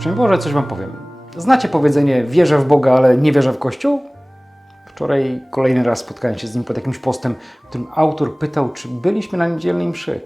Szczęść Boże, coś Wam powiem. Znacie powiedzenie wierzę w Boga, ale nie wierzę w Kościół? Wczoraj kolejny raz spotkałem się z nim pod jakimś postem, w którym autor pytał, czy byliśmy na niedzielnej mszy.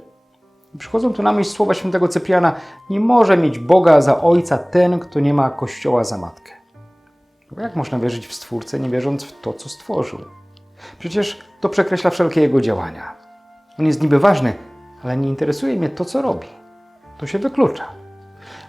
Przychodzą tu na myśl słowa świętego Cypriana, nie może mieć Boga za ojca ten, kto nie ma Kościoła za matkę. Bo jak można wierzyć w Stwórcę, nie wierząc w to, co stworzył? Przecież to przekreśla wszelkie jego działania. On jest niby ważny, ale nie interesuje mnie to, co robi. To się wyklucza.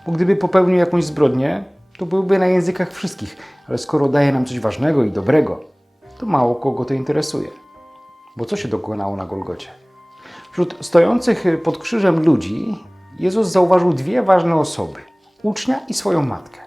Bo gdyby popełnił jakąś zbrodnię, to byłby na językach wszystkich, ale skoro daje nam coś ważnego i dobrego, to mało kogo to interesuje. Bo co się dokonało na Golgocie? Wśród stojących pod krzyżem ludzi Jezus zauważył dwie ważne osoby: ucznia i swoją matkę.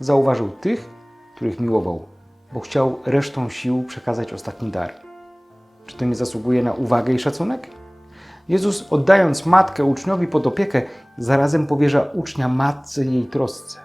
Zauważył tych, których miłował, bo chciał resztą sił przekazać ostatni dar. Czy to nie zasługuje na uwagę i szacunek? Jezus, oddając matkę uczniowi pod opiekę, zarazem powierza ucznia matce jej trosce.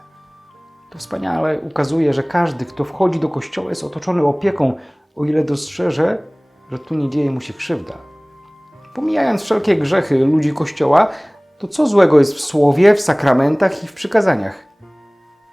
To wspaniale ukazuje, że każdy, kto wchodzi do kościoła, jest otoczony opieką, o ile dostrzeże, że tu nie dzieje mu się krzywda. Pomijając wszelkie grzechy ludzi kościoła, to co złego jest w słowie, w sakramentach i w przykazaniach?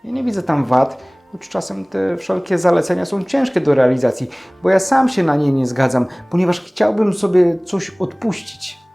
Ja nie widzę tam wad, choć czasem te wszelkie zalecenia są ciężkie do realizacji, bo ja sam się na nie nie zgadzam, ponieważ chciałbym sobie coś odpuścić.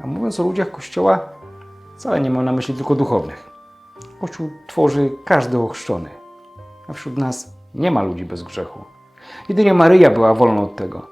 A mówiąc o ludziach Kościoła, wcale nie mam na myśli tylko duchownych. Kościół tworzy każdy ochrzczony, a wśród nas nie ma ludzi bez grzechu. Jedynie Maryja była wolna od tego.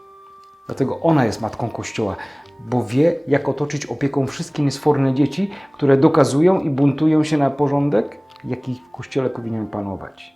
Dlatego ona jest matką Kościoła, bo wie, jak otoczyć opieką wszystkie niesforne dzieci, które dokazują i buntują się na porządek, jaki w Kościele powinien panować.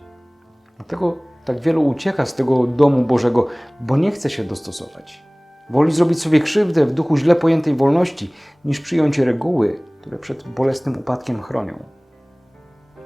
Dlatego tak wielu ucieka z tego domu Bożego, bo nie chce się dostosować. Woli zrobić sobie krzywdę w duchu źle pojętej wolności, niż przyjąć reguły, które przed bolesnym upadkiem chronią.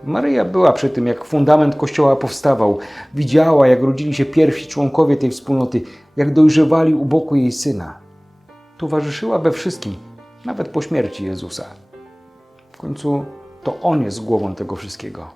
Maryja była przy tym, jak fundament Kościoła powstawał. Widziała, jak rodzili się pierwsi członkowie tej wspólnoty, jak dojrzewali u boku jej syna. Towarzyszyła we wszystkim, nawet po śmierci Jezusa. W końcu to On jest głową tego wszystkiego.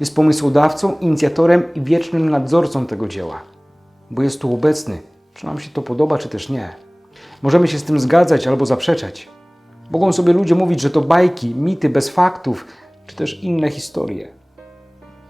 Jest pomysłodawcą, inicjatorem i wiecznym nadzorcą tego dzieła. Bo jest tu obecny, czy nam się to podoba, czy też nie. Możemy się z tym zgadzać albo zaprzeczać. Mogą sobie ludzie mówić, że to bajki, mity bez faktów, czy też inne historie.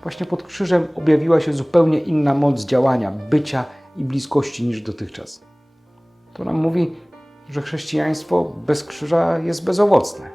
Właśnie pod krzyżem objawiła się zupełnie inna moc działania, bycia i bliskości niż dotychczas. To nam mówi, że chrześcijaństwo bez krzyża jest bezowocne,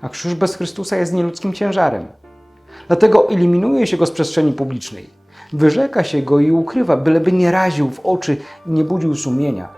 a krzyż bez Chrystusa jest nieludzkim ciężarem. Dlatego eliminuje się go z przestrzeni publicznej. Wyrzeka się go i ukrywa, byleby nie raził w oczy i nie budził sumienia.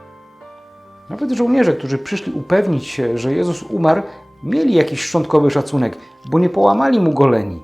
Nawet żołnierze, którzy przyszli upewnić się, że Jezus umarł, mieli jakiś szczątkowy szacunek, bo nie połamali mu goleni,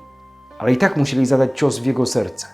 ale i tak musieli zadać cios w jego serce.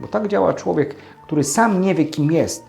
Bo tak działa człowiek, który sam nie wie, kim jest,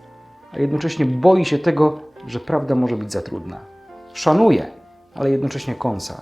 a jednocześnie boi się tego, że prawda może być za trudna. Szanuje, ale jednocześnie kąsa.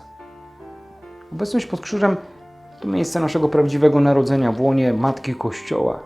Obecność pod krzyżem to miejsce naszego prawdziwego narodzenia w łonie Matki Kościoła.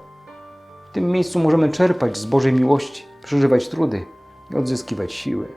W tym miejscu możemy czerpać z Bożej miłości, przeżywać trudy i odzyskiwać siły.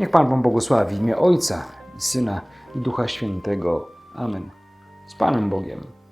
Niech Pan Wam błogosławi w imię Ojca Syna i Ducha Świętego. Amen. Z Panem Bogiem.